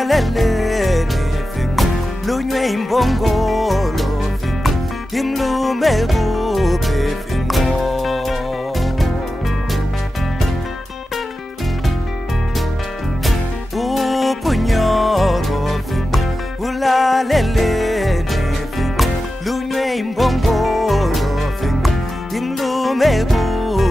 lulaleleni finqi lunywe imbongolo finqi timlume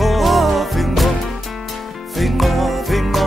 Oh, fingo, fingo, fingo,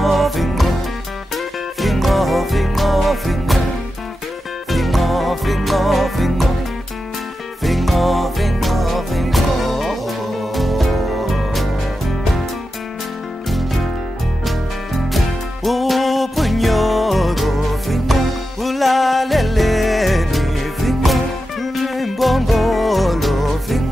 fingo. Fingo,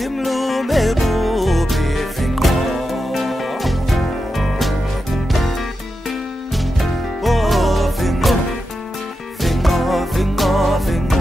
fingo imlume kuphi fingo. Oh fingo fingo fingo.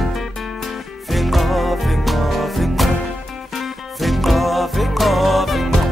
Fingo fingo fingo. Fingo fingo fingo.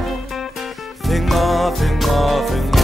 Fingo fingo fingo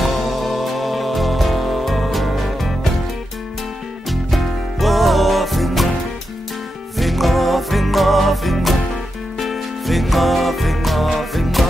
fingo, fingo, fingo,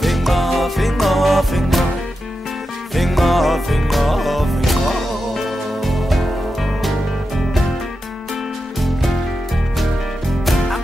fingo, fingo, fingo, fingo, fingo, fingo.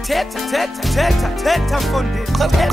Thetha, thetha, thetha, thetha mfundisi. Asiyahosha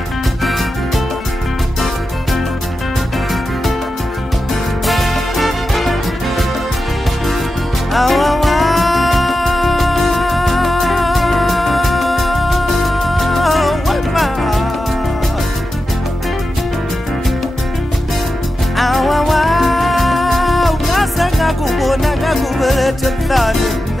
ሆነነጉብትላንና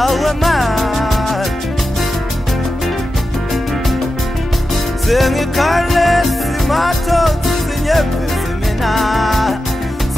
አወማ ዝንካለ ስማቶ ትዝኘብ ዝምና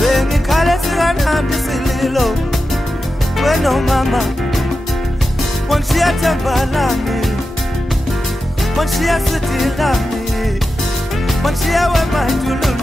ዝንካለ ስራን አንድ ስልሎ ወኖ ማማ ወንሽያ ተንባላሚ ወንሽያ ስትላሚ ወንሽያ ወማንጁሉሉ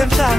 comme ça.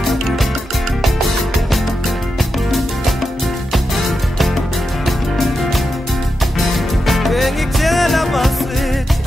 bengikutshela masithi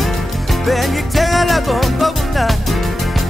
bengikutshela bonke obunani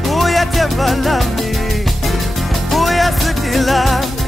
buya themba lami buya sithi lami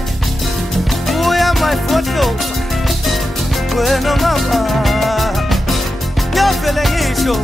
buya my photo wena mama ngiyovele ngisho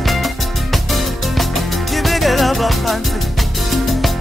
ngibikela baphansi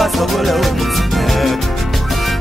umfazi nguthineke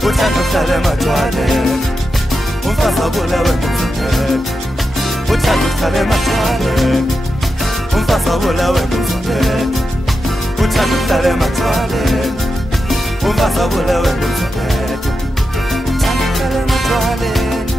uthanda uhlala ematwaleke umfazi wabulawe nguthineke uthanda uhlala ematwaleke umfazi wabulawe nguthineke uthanda uhlala ematwaleke umfazi wabulawe nguthineke uthanda uhlala ematwaleke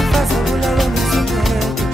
umfazi wabulawe nguthineke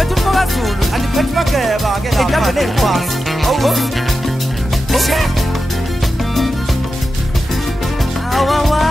ngiphethe umfakazulu andiphethe umageba ke lapha. Ney'fasi awu oh, oh. awawa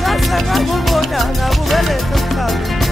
ngasengakubona ngabubeletha mhlawumbe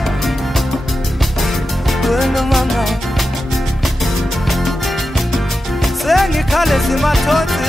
wena mama. Sengikhale simathotsi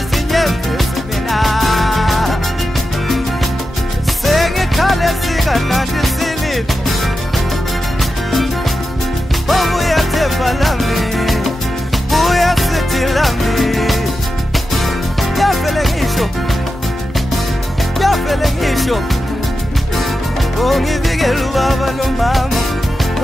lami yavele ngisho. Yavele ngisho. Ongivikela ubaba nomama.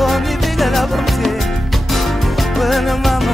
Ongivikela bomtheni wena mama